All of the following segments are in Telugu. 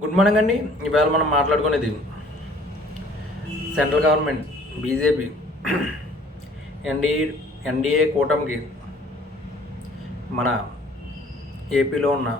గుడ్ మార్నింగ్ అండి. ఇవాళ మనం మాట్లాడుకునేది central government BJP NDA NDA కూటమికి మన ఏపీలో ఉన్న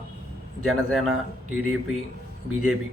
జనసేన టీడీపీ బీజేపీ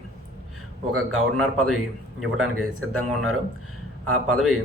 ఒక గవర్నర్ పదవి ఇవ్వడానికి సిద్ధంగా ఉన్నారు. ఆ పదవి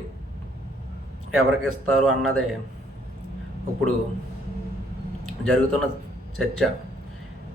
ఎవరికి ఇస్తారు అన్నదే ఇప్పుడు జరుగుతున్న చర్చ.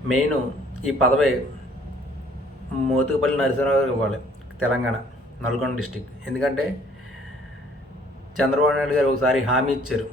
మెయిన్ ఈ పదవి మోతుకుపల్లి నరసింహరావు గారికి ఇవ్వాలి తెలంగాణ నల్గొండ డిస్టిక్. ఎందుకంటే చంద్రబాబు నాయుడు గారు ఒకసారి హామీ ఇచ్చారు.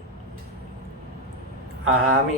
ఆ హామీ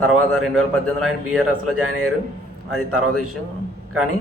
తర్వాత రెండు వేల పద్దెనిమిదిలో ఆయన బీఆర్ఎస్లో జాయిన్ అయ్యారు. అది తర్వాత విషయం కానీ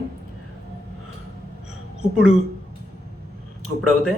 ఇప్పుడు ఇప్పుడు అవుతే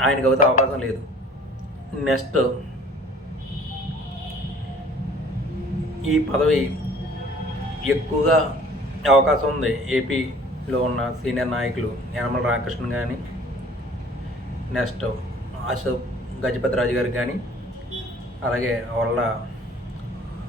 ఆయనకు అవుతే అవకాశం లేదు. నెక్స్ట్ ఈ పదవి ఎక్కువగా అవకాశం ఉంది. ఏపీలో ఉన్న సీనియర్ నాయకులు యనమల రామకృష్ణ కానీ నెక్స్ట్ అశోక్ గజపతి రాజు గారికి కానీ అలాగే వల్ల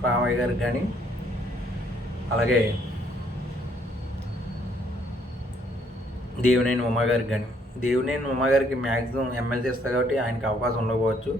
రామయ్య గారికి కానీ అలాగే దేవినేని ఉమా గారికి కానీ దేవినేని ఉమా గారికి మ్యాక్సిమం ఎమ్మెల్సీ ఇస్తారు కాబట్టి ఆయనకి అవకాశం ఉండకపోవచ్చు.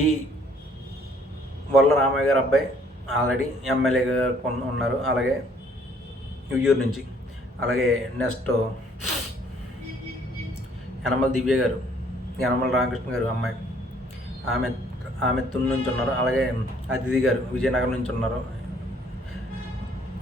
ఈ వల్ల రామయ్య గారు అబ్బాయి. ఆల్రెడీ ఎమ్మెల్యేగా కొన్ని ఉన్నారు. అలాగే ఉయ్యూరు నుంచి. అలాగే నెక్స్ట్ యనమల దివ్య గారు యనమల రామకృష్ణ గారు అమ్మాయి. ఆమె ఆమె తుని నుంచి ఉన్నారు. అలాగే అతిథి గారు విజయనగరం నుంచి ఉన్నారు.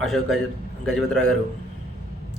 అశోక్ గజ గజపతిరావు గారు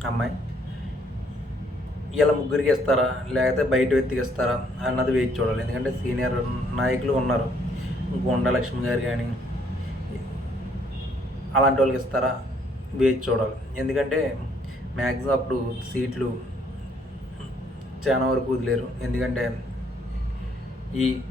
అమ్మాయి. ఇలా ముగ్గురికి ఇస్తారా? లేకపోతే బయట వ్యక్తికి ఇస్తారా? అన్నది వేచి చూడాలి. ఎందుకంటే సీనియర్ నాయకులు ఉన్నారు. గుండా లక్ష్మి గారు కానీ అలాంటి వాళ్ళకి ఇస్తారా? వేచి చూడాలి. ఎందుకంటే మ్యాక్సిమం అప్పుడు సీట్లు చాలా వరకు వదిలేరు. ఎందుకంటే ఈ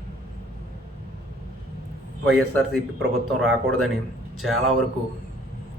వైఎస్ఆర్సీపీ ప్రభుత్వం రాకూడదని చాలా వరకు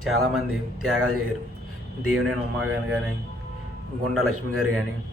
చాలామంది త్యాగాలు చేయరు. దేవినేని ఉమా గారు కానీ గుండా లక్ష్మి గారు కానీ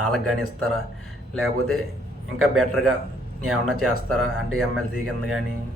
వాళ్ళకి కానీ ఇస్తారా? లేకపోతే ఇంకా బెటర్గా ఏమన్నా చేస్తారా? అంటే ఎమ్మెల్సీ కింద కానీ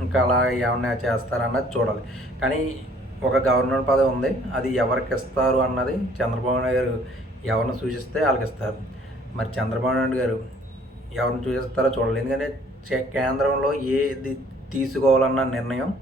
ఇంకా అలా ఏమన్నా చేస్తారా అన్నది చూడాలి. కానీ ఒక గవర్నర్ పదవి ఉంది. అది ఎవరికి ఇస్తారు అన్నది చంద్రబాబు నాయుడు గారు ఎవరిని సూచిస్తే వాళ్ళకి ఇస్తారు. మరి చంద్రబాబు నాయుడు గారు ఎవరిని సూచిస్తారో చూడాలి. ఎందుకంటే చే- కేంద్రంలో ఏది తీసుకోవాలన్న నిర్ణయం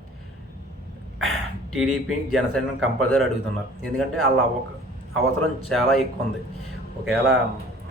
టీడీపీ జనసేన కంపల్సరీ అడుగుతున్నారు. ఎందుకంటే వాళ్ళ అవ అవసరం చాలా ఎక్కువ ఉంది. ఒకవేళ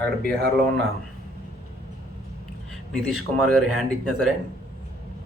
అక్కడ బీహార్లో ఉన్న నితీష్ కుమార్ గారు హ్యాండ్ ఇచ్చినా సరే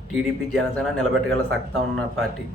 టీడీపీ జనసేన నిలబెట్టగల సత్తా ఉన్న పార్టీ.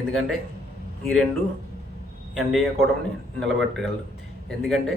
ఎందుకంటే ఈ రెండు ఎన్డీఏ కూటమిని నిలబెట్టగలదు. ఎందుకంటే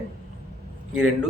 ఈ రెండు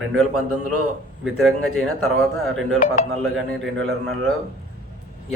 రెండు వేల పంతొమ్మిదిలో వ్యతిరేకంగా చేయన తర్వాత రెండు వేల పద్నాలుగులో కానీ రెండు వేల ఇరవై నాలుగులో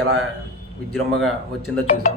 ఎలా విజృంభంగా వచ్చిందో చూసాం.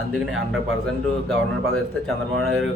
అందుకని హండ్రెడ్ పర్సెంట్ గవర్నర్ పదవి ఇస్తే చంద్రబాబు నాయుడు గారు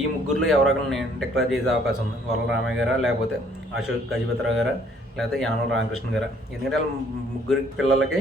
ఈ ముగ్గురులో ఎవరొకరిని డిక్లేర్ చేసే అవకాశం ఉంది. వరల రామయ్య గారా లేకపోతే అశోక్ గజపతిరావు గారా లేకపోతే యనమల రామకృష్ణ గారు. ఎందుకంటే వాళ్ళ ముగ్గురి పిల్లలకి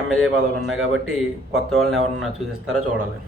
ఎమ్మెల్యే పదవులు ఉన్నాయి కాబట్టి కొత్త వాళ్ళని ఎవరన్నా చూపిస్తారో చూడాలి.